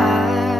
I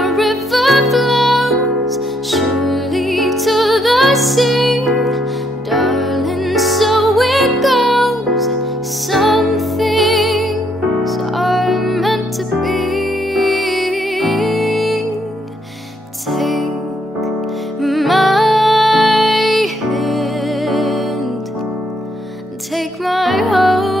I hope.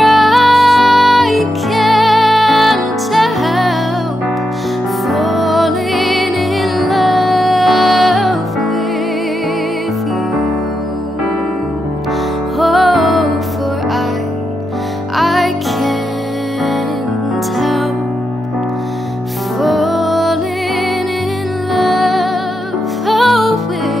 always